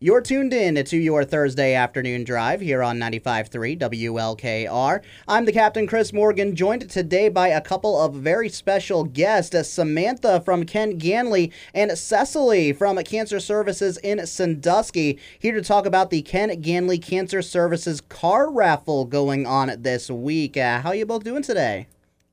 You're tuned in to your Thursday afternoon drive here on 95.3 WLKR. I'm the Captain Chris Morgan, joined today by a couple of very special guests Samantha from Ken Ganley and Cecily from Cancer Services in Sandusky, here to talk about the Ken Ganley Cancer Services car raffle going on this week. Uh, how are you both doing today?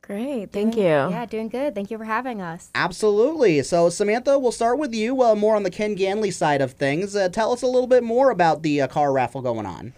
Great, thank Doing- you. Yeah, doing good. Thank you for having us. Absolutely. So, Samantha, we'll start with you, uh, more on the Ken Ganley side of things. Uh, tell us a little bit more about the uh, car raffle going on.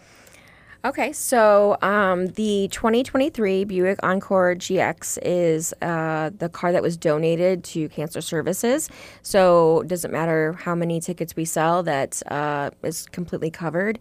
Okay, so um, the 2023 Buick Encore GX is uh, the car that was donated to Cancer Services. So it doesn't matter how many tickets we sell, that uh, is completely covered.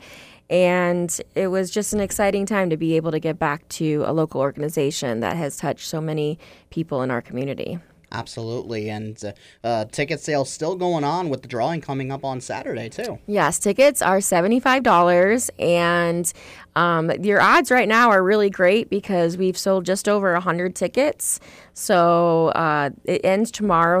And it was just an exciting time to be able to get back to a local organization that has touched so many people in our community. Absolutely. And uh, uh, ticket sales still going on with the drawing coming up on Saturday, too. Yes, tickets are $75, and um, your odds right now are really great because we've sold just over 100 tickets. So uh, it ends tomorrow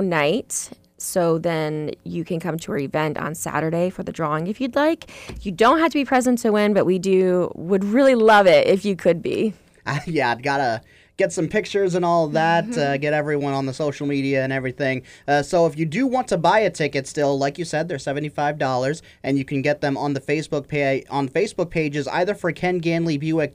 night. So then you can come to our event on Saturday for the drawing if you'd like. You don't have to be present to win, but we do would really love it if you could be. yeah, I've got to get some pictures and all that, uh, get everyone on the social media and everything. Uh, so if you do want to buy a ticket still, like you said, they're $75 and you can get them on the Facebook pay on Facebook pages either for Ken Ganley Buick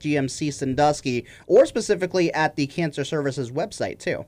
GMC Sandusky or specifically at the Cancer Services website too.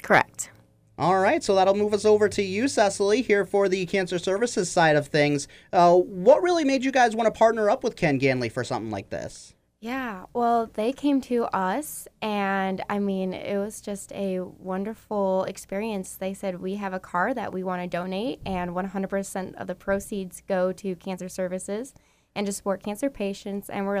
Correct. All right, so that'll move us over to you, Cecily, here for the cancer services side of things. Uh, what really made you guys want to partner up with Ken Ganley for something like this? Yeah, well, they came to us, and I mean, it was just a wonderful experience. They said, We have a car that we want to donate, and 100% of the proceeds go to cancer services and to support cancer patients. And we're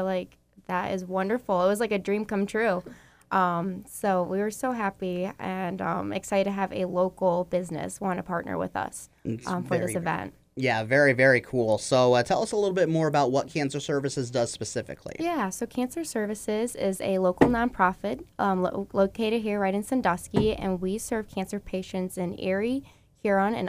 like, That is wonderful. It was like a dream come true. Um, so we were so happy and um, excited to have a local business want to partner with us um, for this event. Yeah, very, very cool. So uh, tell us a little bit more about what Cancer Services does specifically. Yeah, so Cancer Services is a local nonprofit um, lo- located here right in Sandusky, and we serve cancer patients in Erie, Huron, and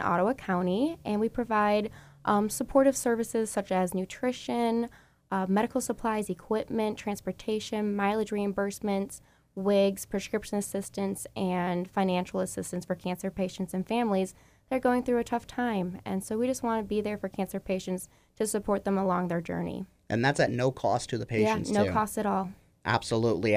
Ottawa County. And we provide um, supportive services such as nutrition, uh, medical supplies, equipment, transportation, mileage reimbursements, wigs, prescription assistance, and financial assistance for cancer patients and families that are going through a tough time. And so we just want to be there for cancer patients to support them along their journey. And that's at no cost to the patients, yeah, no too. cost at all. Absolutely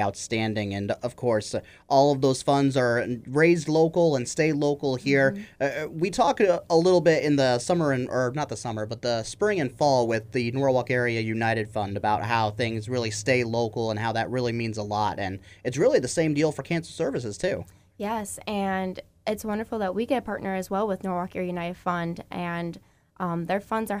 outstanding. And of course, uh, all of those funds are raised local and stay local here. Uh, we talk a, a little bit in the summer and, or not the summer, but the spring and fall with the Norwalk Area United Fund about how things really stay local and how that really means a lot. And it's really the same deal for cancer services, too. Yes, and it's wonderful that we get partner as well with Norwalk Area United Fund, and um, their funds are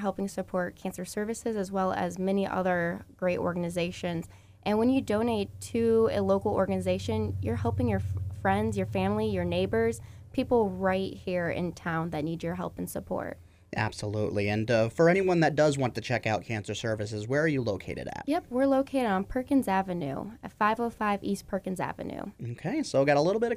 helping support cancer services as well as many other great organizations. And when you donate to a local organization, you're helping your f- friends, your family, your neighbors, people right here in town that need your help and support. Absolutely. And uh, for anyone that does want to check out cancer services, where are you located at? Yep, we're located on Perkins Avenue at 505 East Perkins Avenue. Okay, so got a little bit of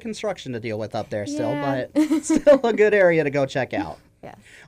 construction to deal with up there still, Yeah. but still a good area to go check out.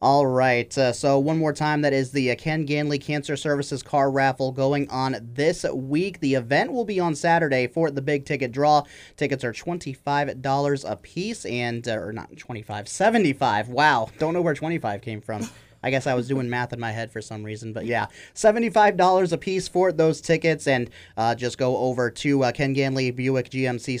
All right, uh, so one more time, that is the uh, Ken Ganley Cancer Services car raffle going on this week. The event will be on Saturday for the big ticket draw. Tickets are $25 a piece, and, uh, or not 25 75 Wow, don't know where 25 came from. I guess I was doing math in my head for some reason, but yeah, $75 a piece for those tickets. And uh, just go over to uh, Ken Ganley Buick GMC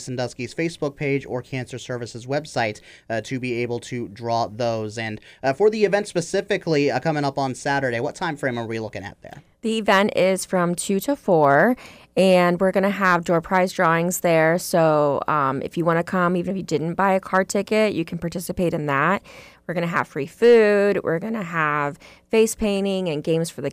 Sandusky's Facebook page or Cancer Services website uh, to be able to draw those. And uh, for the event specifically uh, coming up on Saturday, what time frame are we looking at there? The event is from 2 to 4, and we're going to have door prize drawings there. So um, if you want to come, even if you didn't buy a car ticket, you can participate in that. We're going to have free food. We're going to have face painting and games for the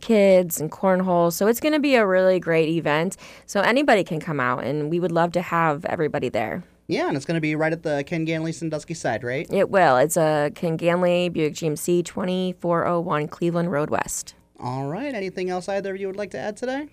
kids and cornhole. So it's going to be a really great event. So anybody can come out, and we would love to have everybody there. Yeah, and it's going to be right at the Ken Ganley Sandusky side, right? It will. It's a Ken Ganley Buick GMC 2401 Cleveland Road West. All right. Anything else either of you would like to add today?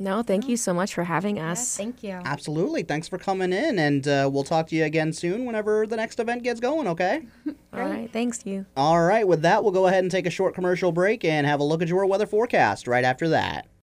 No, thank you so much for having us. Thank you. Absolutely. Thanks for coming in, and uh, we'll talk to you again soon whenever the next event gets going, okay? All right, thanks you. All right, with that, we'll go ahead and take a short commercial break and have a look at your weather forecast right after that.